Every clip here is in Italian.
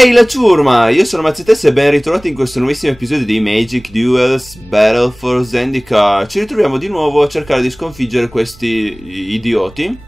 Ehi la ciurma, io sono Mazzetes e ben ritrovati in questo nuovissimo episodio di Magic Duels Battle for Zendikar. Ci ritroviamo di nuovo a cercare di sconfiggere questi idioti.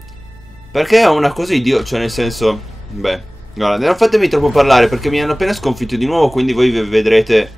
Perché è una cosa idiota, cioè nel senso... Beh, guarda, non fatemi troppo parlare perché mi hanno appena sconfitto di nuovo, quindi voi vedrete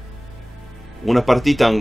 una partita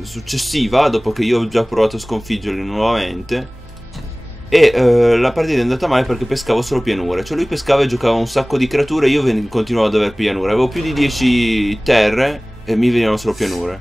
successiva, dopo che io ho già provato a sconfiggerli nuovamente. E eh, la partita è andata male perché pescavo solo pianure. Cioè lui pescava e giocava un sacco di creature e io continuavo ad avere pianure. Avevo più di 10 terre e mi venivano solo pianure.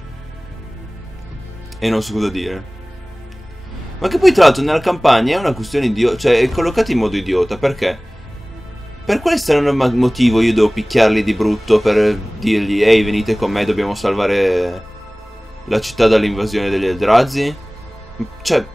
E non so cosa dire. Ma che poi tra l'altro nella campagna è una questione idiota. Cioè è collocata in modo idiota. Perché? Per quale strano motivo io devo picchiarli di brutto per dirgli Ehi venite con me dobbiamo salvare la città dall'invasione degli Eldrazi? Cioè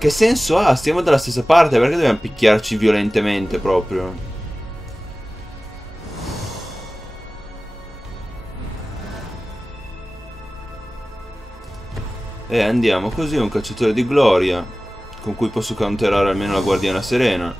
che senso ha? Stiamo dalla stessa parte, perché dobbiamo picchiarci violentemente proprio? E andiamo così, un cacciatore di gloria, con cui posso counterare almeno la guardiana serena.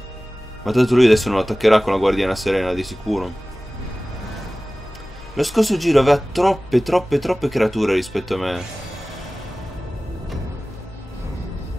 Ma tanto lui adesso non attaccherà con la guardiana serena, di sicuro. Lo scorso giro aveva troppe, troppe, troppe creature rispetto a me.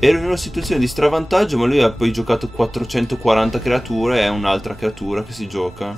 Ero in una situazione di stravantaggio, ma lui ha poi giocato 440 creature e è un'altra creatura che si gioca.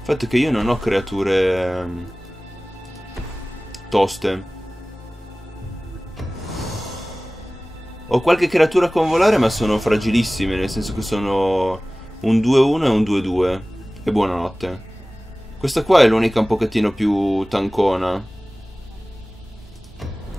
Il fatto è che io non ho creature ehm, toste. Ho qualche creatura con volare, ma sono fragilissime, nel senso che sono un 2-1 e un 2-2. E buonanotte. Questa qua è l'unica un pochettino più tancona.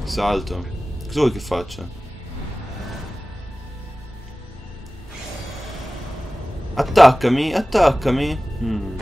Salto. Cosa vuoi che faccia? Attaccami, attaccami. Hmm.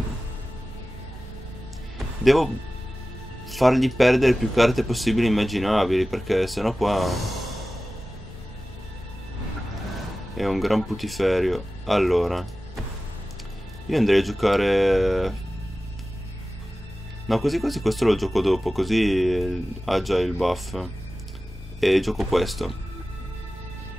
Devo fargli perdere più carte possibili immaginabili, perché sennò qua... È un gran putiferio. Allora. Io andrei a giocare No, così quasi questo lo gioco dopo, così ha già il buff. E gioco questo.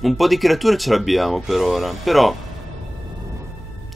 Un po' di creature ce l'abbiamo per ora, però...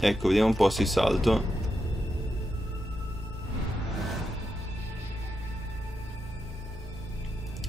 Ecco, vediamo un po' se salto.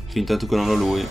Fintanto che non ho lui.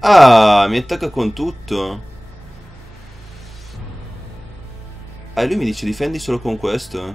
Ah, mi attacca con tutto. Ah, lui mi dice difendi solo con questo?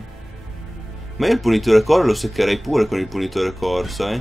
Ma io il punitore core lo seccherei pure con il punitore core, sai?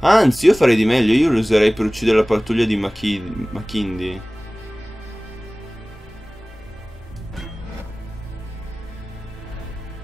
Anzi, io farei di meglio, io lo userei per uccidere la pattuglia di Makindi.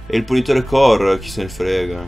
E il punitore core, chi se ne frega.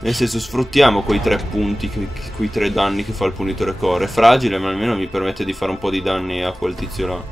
Nel senso sfruttiamo quei tre punti, quei tre danni che fa il punitore core. È fragile ma almeno mi permette di fare un po' di danni a quel tizio là.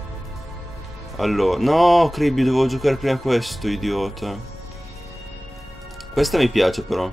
Allora, no Cribby dovevo giocare prima questo, idiota. Questa mi piace però.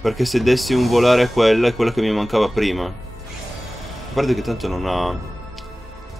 Perché se dessi un volare a quella è quella che mi mancava prima. A parte che tanto non ha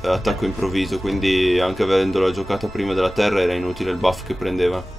eh, attacco improvviso, quindi anche avendola giocata prima della terra era inutile il buff che prendeva.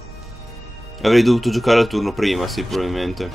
Avrei dovuto giocare al turno prima, sì, probabilmente.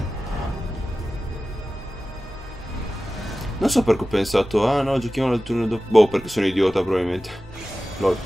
Non so perché ho pensato, ah no, giochiamo al turno dopo. Boh, perché sono idiota, probabilmente. Lol.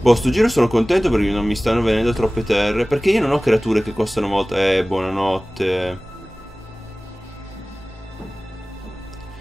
Boh, sto giro sono contento perché non mi stanno venendo troppe terre. Perché io non ho creature che costano molto. Eh, buonanotte.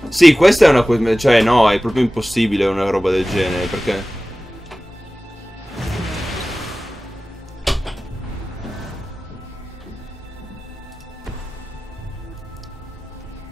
Sì, questa è una... Cioè, no, è proprio impossibile una roba del genere, perché...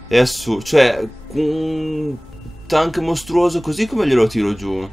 È assurdo. Cioè, un tank mostruoso così come glielo tiro giù?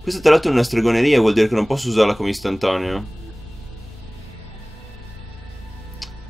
Questa tra l'altro è una stregoneria, vuol dire che non posso usarla come istantaneo.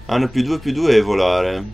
Hanno più 2 più 2 e volare.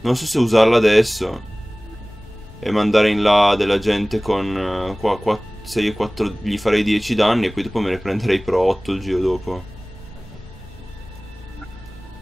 Non so se usarla adesso. E mandare in là della gente con... Uh, qua, qua, 6 e 4 gli farei 10 danni e poi dopo me ne prenderei pro 8 il giro dopo.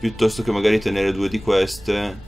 Piuttosto che magari tenere due di queste.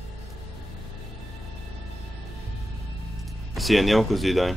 Sì, andiamo così, dai.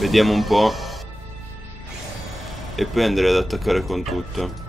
Vediamo un po'. E poi andrei ad attaccare con tutto.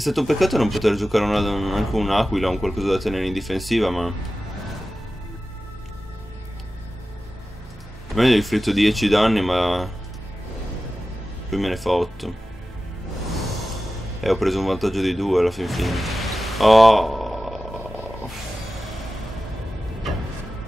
Stato un peccato non poter giocare una, anche un'aquila o un qualcosa da tenere in difensiva, ma... Meglio gli fritto 10 danni, ma... Lui me ne fa 8. E ho preso un vantaggio di 2 alla fin fine. Oh!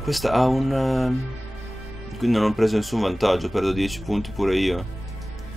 Questa ha un... Ehm, quindi non ho preso nessun vantaggio, perdo 10 punti pure io.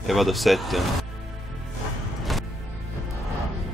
E vado a 7.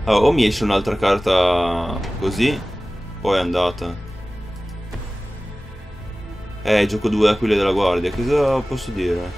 Allora, o mi esce un'altra carta così, o è andata. Eh, gioco due aquile della guardia, cosa posso dire?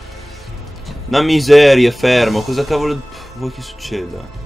Una miseria, fermo, cosa cavolo vuoi che succeda?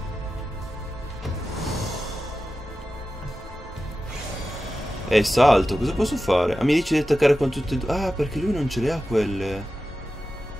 Eh, salto, cosa posso fare? Ah, mi dice di attaccare con tutte e due... Ah, perché lui non ce le ha quelle.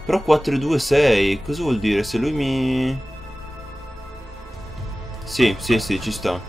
Però 4 e 2, 6, cosa vuol dire? Se lui mi... Sì, sì, sì, ci sta.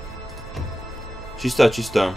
Ci sta, ci sta.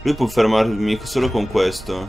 Lui può fermarmi solo con questo.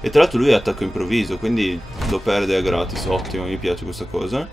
E tra l'altro lui è attacco improvviso, quindi lo perde gratis. Ottimo, mi piace questa cosa.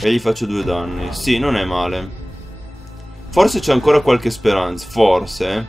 E gli faccio due danni. Sì, non è male. Forse c'è ancora qualche speranza. Forse, eh.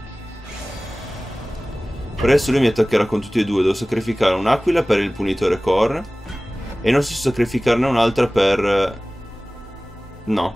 Per adesso lui mi attaccherà con tutti e due. Devo sacrificare un'aquila per il punitore core. E non so sacrificarne un'altra per No.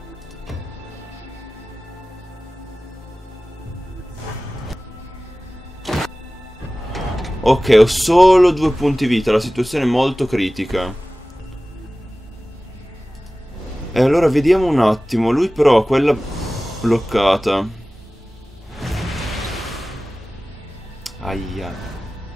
Ok, ho solo due punti vita, la situazione è molto critica. E allora vediamo un attimo, lui però ha quella bloccata. Aia.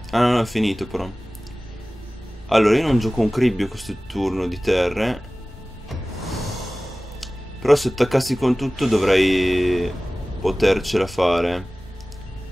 Ah no, no, è finito però. Allora, io non gioco un cribbio questo turno di terre. Però se attaccassi con tutto dovrei potercela fare.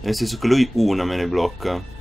Nel senso che lui una me ne blocca.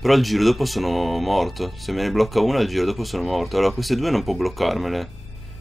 Però al giro dopo sono morto. Se me ne blocca una al giro dopo sono morto. Allora queste due non può bloccarmele.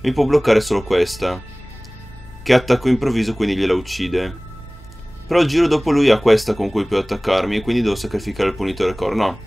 Mi può bloccare solo questa. Che attacco improvviso quindi gliela uccide. Però al giro dopo lui ha questa con cui può attaccarmi e quindi devo sacrificare il punitore core. No.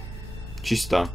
Ci sta.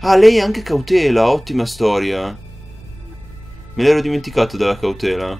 Ah, lei ha anche cautela, ottima storia. Me l'ero dimenticato della cautela.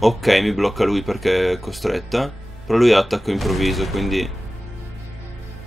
Ok, mi blocca lui perché è costretta. Però lui ha attacco improvviso, quindi...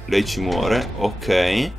Lei ci muore. Ok.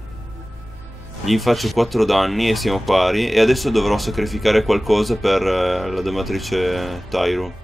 Gli faccio 4 danni e siamo pari. E adesso dovrò sacrificare qualcosa per eh, la domatrice Tyro.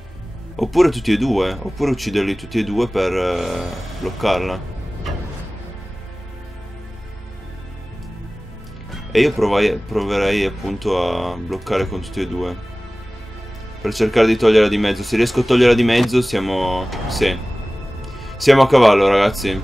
Oppure tutti e due, oppure ucciderli tutti e due per eh, bloccarla. E io provai, proverei appunto a bloccare con tutti e due. Per cercare di toglierla di mezzo. Se riesco a toglierla di mezzo siamo... Sì. Siamo a cavallo ragazzi.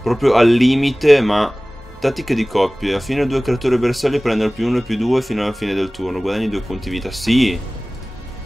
Proprio al limite ma... Tattiche di coppie. A fine due creature bersaglio prendere più uno e più due fino alla fine del turno. Guadagni due punti vita. Sì.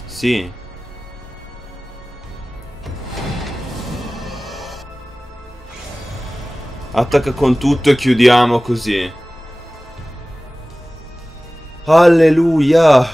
Sì. Attacca con tutto e chiudiamo così. Alleluia.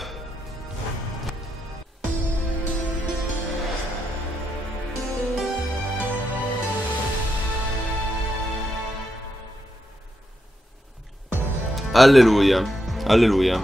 Alleluia. Alleluia.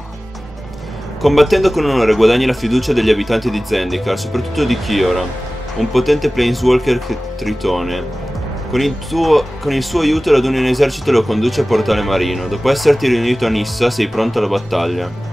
Combattendo con onore guadagni la fiducia degli abitanti di Zendikar, soprattutto di Kiora, un potente planeswalker tritone, con il, tuo, con il, suo aiuto raduni un esercito e lo conduce a Portale Marino. Dopo esserti riunito a Nissa, sei pronto alla battaglia.